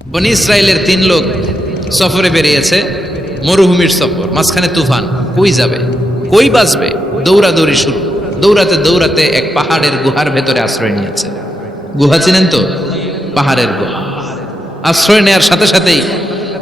বনি ইসরায়েলের তিন লোক সফরে বেরিয়েছে, মরুভূমির সফর, মাঝখানে তুফান। কই যাবে? কই বাঁচবে? দৌড়াদৌড়ি শুরু। দৌড়াতে দৌড়াতে এক পাহাড়ের গুহার ভেতরে আশ্রয় নিয়েছে। গুহা চিনেন তো? পাহাড়ের গুহা। আশ্রয় নেওয়ার সাথে সাথেই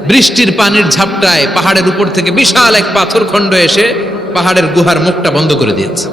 বৃষ্টির পানির ঝাপটায় পাহাড়ের উপর থেকে বিশাল এক পাথর খণ্ড এসে পাহাড়ের গুহার মুখটা বন্ধ করে দিয়েছে।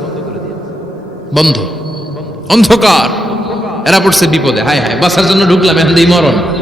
বন্ধ। অন্ধকার। এরা পড়ছে বিপদে। হায় হায় বাসার জন্য ঢুকলাম, এখন মরণ।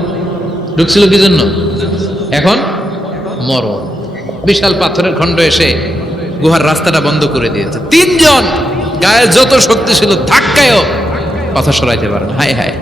ঢুকছিল কি জন্য এখন মরণ। বিশাল পাথরের খণ্ড এসে গুহার রাস্তাটা বন্ধ করে দিয়েছে। তিনজন গায়ে যত শক্তি ছিল ধাক্কায়ও পাথর সরাইতে পারে না। হায় হায়।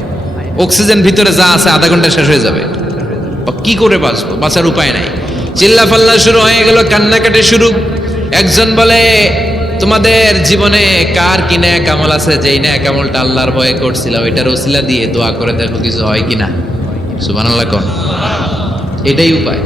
অক্সিজেন ভিতরে যা আছে, আধা ঘণ্টা শেষ হয়ে যাবে। কি করে বাঁচবো? বাঁচার উপায় নাই। চিল্লা ফাল্লা শুরু হয়ে গেল, কান্নাকাটি শুরু। একজন বলে, তোমাদের জীবনে কার কি ন্যায় কামল আছে? যেই ন্যায় কামলটা আল্লাহর ভয়ে করছিল ওইটার ওসিলা দিয়ে দোয়া করে দেখো কিছু হয় কিনা। কন। এটাই উপায়।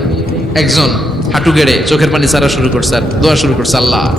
একজন হাঁটু গেড়ে চোখের পানি সারা শুরু করছে আর দোয়া শুরু করছে, আল্লাহ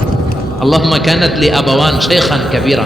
আল্লাহ কানাতলি আবাওয়ান শেখান কাবিরা।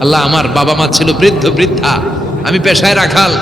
আল্লাহ, আমার বাবা মা ছিল বৃদ্ধ, বৃদ্ধা। আমি পেশায় রাখাল।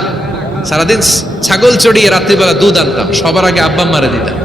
সারাদিন ছাগল চড়িয়ে রাত্রিবেলা দুধ আনতাম। সবার আগে আব্বা মারে দিতাম।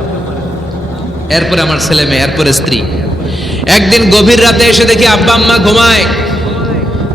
এরপরে আমার ছেলে মেয়ে, এরপরে স্ত্রী। একদিন গভীর রাতে এসে দেখি আব্বা আম্মা ঘুমায়।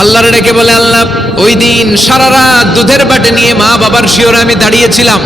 আল্লাহর ডেকে বলে আল্লাহ, ওই দিন সারা রাত দুধের বাটে নিয়ে মা বাবার শিওরে আমি দাঁড়িয়েছিলাম।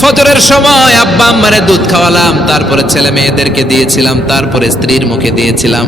ফজরের সময় আব্বা আম্মারে দুধ খাওয়ালাম, তারপরে ছেলে মেয়েদেরকে দিয়েছিলাম, তারপরে স্ত্রীর মুখে দিয়েছিলাম।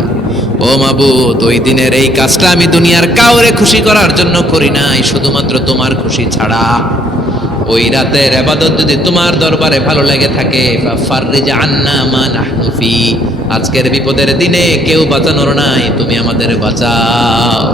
ও মাবুদ, ওই দিনের এই কাজটা আমি দুনিয়ার কাউরে খুশি করার জন্য করি নাই, শুধুমাত্র তোমার খুশি ছাড়া। ওই রাতের আবাদত যদি তোমার দরবারে ভালো লেগে থাকে আজকের বিপদের দিনে কেউ বাঁচানোর নাই, তুমি আমাদের বাঁচাও।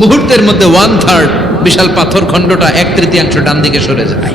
মুহূর্তের মধ্যে ওয়ান থার্ড বিশাল পাথর খণ্ডটা এক তৃতীয়াংশ ডান দিকে সরে যায়।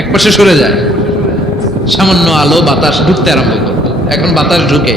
এক পাশে সরে যায়। সামান্য আলো বাতাস ঢুকতে আরম্ভ করবে এখন বাতাস ঢুকে।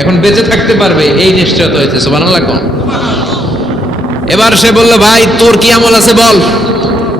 এখন বেঁচে থাকতে পারবে, এই নিশ্চয়তা হয়েছে। সোবানাল্লাহ কোন? এবার সে বলল, ভাই, তোর কি আমল আছে বল?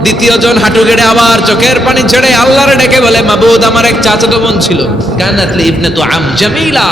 দ্বিতীয় জন হাঁটু গেড়ে আবার চোখের পানি ছেড়ে আল্লাহরে ডেকে বলে, মাবুদ, আমার এক চাচাতো বোন ছিল। কানাতলি ইবনে তো আম জামিলা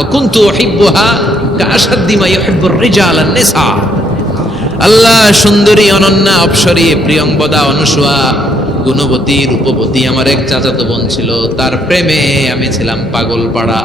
ও কুনতু উহিব্বুহা কাআশাদ্দি মা ইউহিব্বুর রিজাল নিসা। আল্লাহ সুন্দরী, অনন্যা, অপসরী প্রিয়ঙ্বদা অনুসুয়া গুণবতী রূপবতী আমার এক চাচাতো বোন ছিল। তার প্রেমে আমি ছিলাম পাগল পাড়া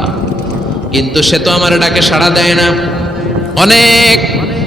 কিন্তু সে তো আমার ডাকে সাড়া দেয় না। অনেক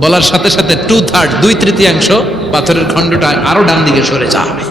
বলার সাথে সাথে টু থার্ড দুই তৃতীয়াংশ পাথরের খণ্ডটা আরও ডান দিকে সরে যাবে।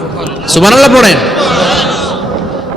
সুবহানাল্লাহ পড়েন।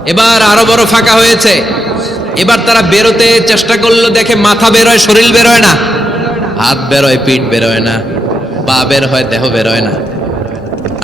এবার আরও বড় ফাঁকা হয়েছে। এবার তারা বেরোতে চেষ্টা করল দেখে মাথা বেরোয় শরীর বেরোয় না। হাত বেরোয় পিঠ বেরোয় না। পা বের হয় দেহ বেরোয় না।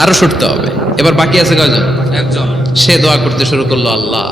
আরও ছুটতে হবে। এবার বাকি আছে কয়জন? একজন। সে দোয়া করতে শুরু করল আল্লাহ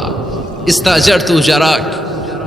ইস্তাজার তু জারাক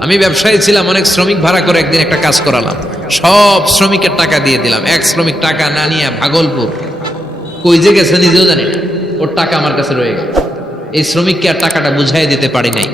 আমি ব্যবসায়ী ছিলাম অনেক শ্রমিক ভাড়া করে একদিন একটা কাজ করালাম। সব শ্রমিকের টাকা দিয়ে দিলাম। এক শ্রমিক টাকা না নিয়ে ভাগলপুর। কই যে গেছে নিজেও জানি না। ওর টাকা আমার কাছে রয়ে গেল। এই শ্রমিককে আর টাকাটা বুঝাই দিতে পারি নাই।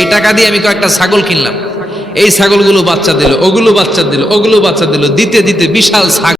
এই টাকা দিয়ে আমি কয়েকটা ছাগল কিনলাম। এই ছাগলগুলো বাচ্চা দিল, ওগুলো বাচ্চা দিল, ওগুলো বাচ্চা দিল, দিতে দিতে বিশাল ছাগল।